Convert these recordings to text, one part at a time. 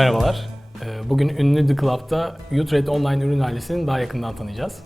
Merhabalar. Ee, Bugün ünlü The Club'da Utrade Online ürün ailesini daha yakından tanıyacağız.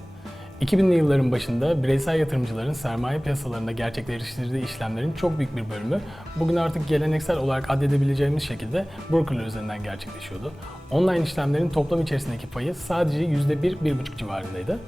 2000'li yılların başında bireysel yatırımcıların sermaye piyasalarında gerçekleştirdiği işlemlerin çok büyük bir bölümü bugün artık geleneksel olarak addedebileceğimiz şekilde brokerlar üzerinden gerçekleşiyordu. Online işlemlerin toplam içerisindeki payı sadece %1-1,5 civarındaydı.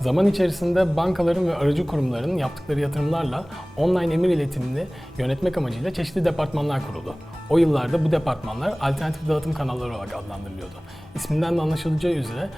Zaman içerisinde bankaların ve aracı kurumların yaptıkları yatırımlarla online emir iletimini yönetmek amacıyla çeşitli departmanlar kuruldu. O yıllarda bu departmanlar alternatif dağıtım kanalları olarak adlandırılıyordu. İsminden de anlaşılacağı üzere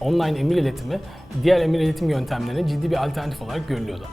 online emir iletimi diğer emir iletim yöntemlerine ciddi bir alternatif olarak görülüyordu.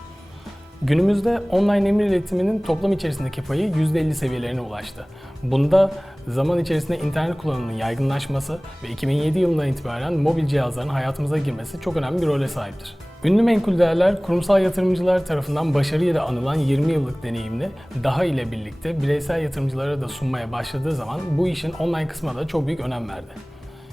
Günümüzde online emir iletiminin toplam içerisindeki payı %50 seviyelerine ulaştı. Bunda zaman içerisinde internet kullanımının yaygınlaşması ve 2007 yılından itibaren mobil cihazların hayatımıza girmesi çok önemli bir role sahiptir. Ünlü menkul değerler kurumsal yatırımcılar tarafından başarıyla anılan 20 yıllık deneyimini daha ile birlikte bireysel yatırımcılara da sunmaya başladığı zaman bu işin online kısmına da çok büyük önem verdi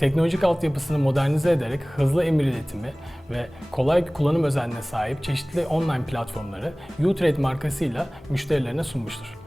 teknolojik altyapısını modernize ederek hızlı emir iletimi ve kolay kullanım özelliğine sahip çeşitli online platformları Utrade markasıyla müşterilerine sunmuştur.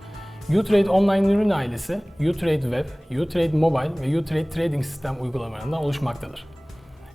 Utrade online ürün ailesi Utrade Web, Utrade Mobile ve Utrade Trading Sistem uygulamalarından oluşmaktadır.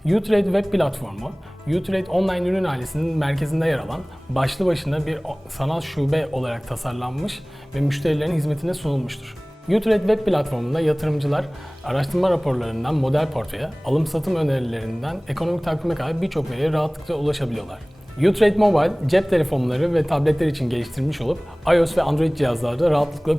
Utrade Web platformu, Utrade online ürün ailesinin merkezinde yer alan başlı başına bir sanal şube olarak tasarlanmış ve müşterilerin hizmetine sunulmuştur. Utrade Web platformunda yatırımcılar araştırma raporlarından model portföye, alım satım önerilerinden ekonomik takvime kadar birçok veriye rahatlıkla ulaşabiliyorlar. Utrade Mobile cep telefonları ve tabletler için geliştirilmiş olup iOS ve Android cihazlarda rahatlıkla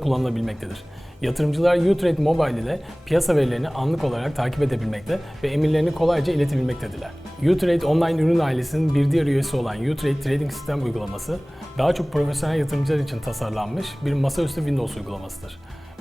kullanılabilmektedir. Yatırımcılar Utrade Mobile ile piyasa verilerini anlık olarak takip edebilmekte ve emirlerini kolayca iletebilmektedirler. Utrade online ürün ailesinin bir diğer üyesi olan Utrade Trading Sistem uygulaması daha çok profesyonel yatırımcılar için tasarlanmış bir masaüstü Windows uygulamasıdır.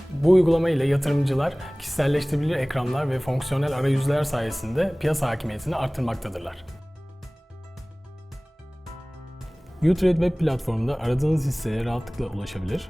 Bu uygulama ile yatırımcılar kişiselleştirilebilir ekranlar ve fonksiyonel arayüzler sayesinde piyasa hakimiyetini arttırmaktadırlar. Utrade Web platformunda aradığınız hisseye rahatlıkla ulaşabilir.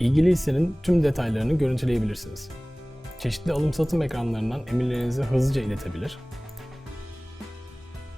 İlgili hissenin tüm detaylarını görüntüleyebilirsiniz. Çeşitli alım satım ekranlarından emirlerinizi hızlıca iletebilir.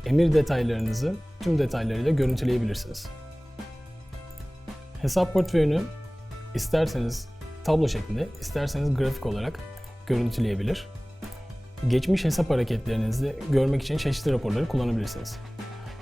Emir detaylarınızı tüm detaylarıyla görüntüleyebilirsiniz. Hesap portföyünü isterseniz tablo şeklinde, isterseniz grafik olarak görüntüleyebilir. Geçmiş hesap hareketlerinizi görmek için çeşitli raporları kullanabilirsiniz.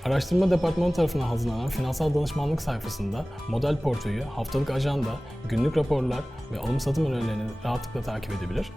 Araştırma departmanı tarafından hazırlanan finansal danışmanlık sayfasında model portföyü, haftalık ajanda, günlük raporlar ve alım satım önerilerini rahatlıkla takip edebilir.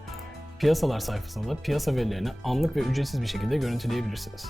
Piyasalar sayfasında da piyasa verilerini anlık ve ücretsiz bir şekilde görüntüleyebilirsiniz.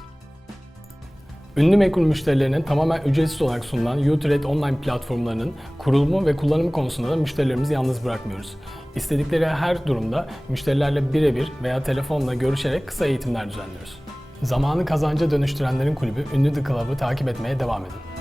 Ünlü menkul müşterilerine tamamen ücretsiz olarak sunulan Utrade online platformlarının kurulumu ve kullanımı konusunda da müşterilerimizi yalnız bırakmıyoruz. İstedikleri her durumda müşterilerle birebir veya telefonla görüşerek kısa eğitimler düzenliyoruz. Zamanı kazanca dönüştürenlerin kulübü Ünlü The Club'ı takip etmeye devam edin.